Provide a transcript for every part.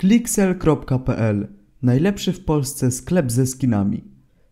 Clixel.pl Najlepszy w Polsce sklep ze skinami.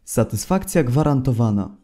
Satysfakcja gwarantowana.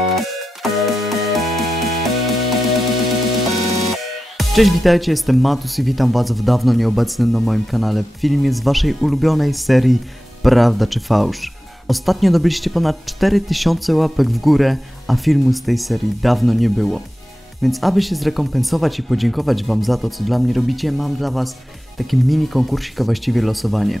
Cześć, witajcie, jestem Matus i witam was w dawno nieobecnym na moim kanale filmie z waszej ulubionej serii Prawda czy Fałsz. Ostatnio dobyliście ponad 4000 łapek w górę, a filmu z tej serii dawno nie było. Więc aby się zrekompensować i podziękować wam za to, co dla mnie robicie, mam dla was taki mini konkursik, a właściwie losowanie.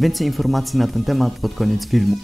Więcej informacji na ten temat pod koniec filmu.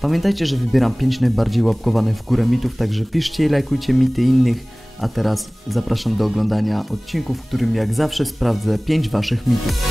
Pamiętajcie, że wybieram 5 najbardziej łapkowanych w górę mitów, także piszcie i lajkujcie mity innych, a teraz zapraszam do oglądania odcinku, w którym jak zawsze sprawdzę 5 waszych mitów.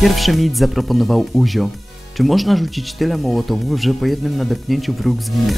Pierwszy mit zaproponował Uzio. Czy można rzucić tyle mołotowów, że po jednym nadepnięciu wróg zginie?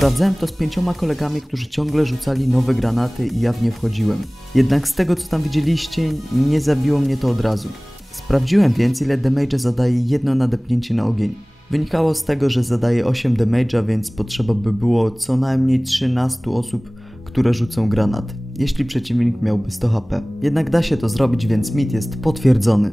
Sprawdzałem to z pięcioma kolegami, którzy ciągle rzucali nowe granaty i ja w nie wchodziłem. Jednak z tego co tam widzieliście, nie zabiło mnie to od razu. Sprawdziłem więc ile damage zadaje jedno nadepnięcie na ogień. Wynikało z tego, że zadaje 8 damage'a, więc potrzeba by było co najmniej 13 osób, które rzucą granat, jeśli przeciwnik miałby 100 HP. Jednak da się to zrobić, więc mit jest potwierdzony.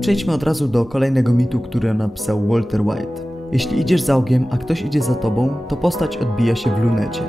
Przejdźmy od razu do kolejnego mitu, który napisał Walter White. Jeśli idziesz za ogiem, a ktoś idzie za tobą, to postać odbija się w lunecie.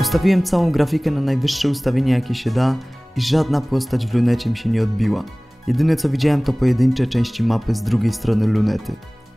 Ustawiłem całą grafikę na najwyższe ustawienie jakie się da i żadna postać w lunecie mi się nie odbiła. Jedyne co widziałem to pojedyncze części mapy z drugiej strony lunety,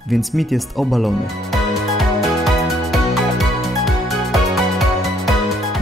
więc mit jest obalony.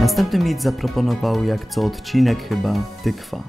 Następny mit zaproponował jak co odcinek chyba tykwa.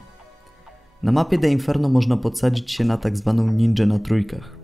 Na mapie The Inferno można podsadzić się na tak zwaną ninja na trójkach.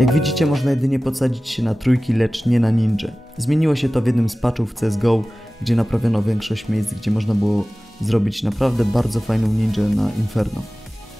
Jak widzicie można jedynie podsadzić się na trójki, lecz nie na ninja. Zmieniło się to w jednym z patchów CSGO, gdzie naprawiono większość miejsc, gdzie można było zrobić naprawdę bardzo fajną ninja na Inferno.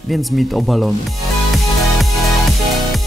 Więc mit obalony.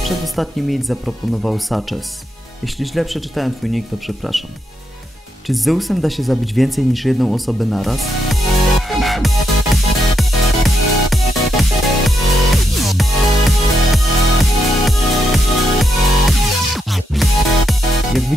Przedostatni mit zaproponował Saches. Jeśli źle przeczytałem twój nick, to przepraszam. Czy z Zeusem da się zabić więcej niż jedną osobę naraz?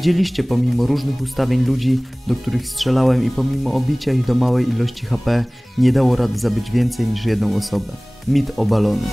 Widzieliście, pomimo różnych ustawień ludzi, do których strzelałem i pomimo obicia ich do małej ilości HP, nie dało rady zabić więcej niż jedną osobę. Mit obalony.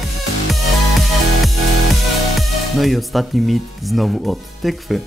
No i ostatni mit znowu od tykwy.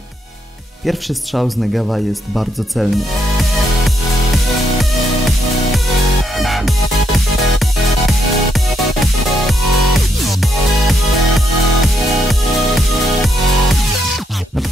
Pierwszy strzał z Negawa jest bardzo celny.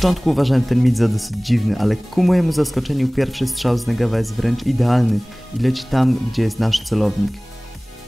Początku uważałem ten mit za dosyć dziwny, ale ku mojemu zaskoczeniu pierwszy strzał z Negawa jest wręcz idealny i leci tam, gdzie jest nasz celownik.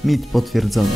Mit potwierdzony.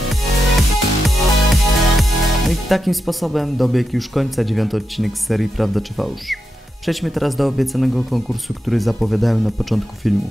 No i takim sposobem dobiegł już końca dziewiąty odcinek z serii Prawda czy Fałsz. Przejdźmy teraz do obiecanego konkursu, który zapowiadałem na początku filmu.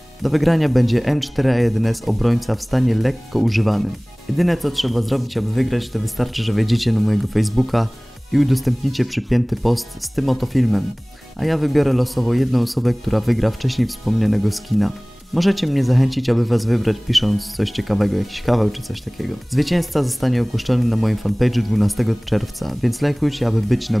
Do wygrania będzie M4A1S obrońca w stanie lekko używanym. Jedyne co trzeba zrobić, aby wygrać, to wystarczy, że wejdziecie na mojego Facebooka i udostępnicie przypięty post z tym oto filmem, a ja wybiorę losowo jedną osobę, która wygra wcześniej wspomnianego skina. Możecie mnie zachęcić, aby was wybrać pisząc coś ciekawego, jakiś kawał czy coś takiego. Zwycięzca zostanie ogłoszony na moim fanpage'u 12 czerwca, więc lajkujcie, aby być na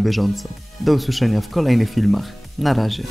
bieżąco. Do usłyszenia w kolejnych filmach. Na razie.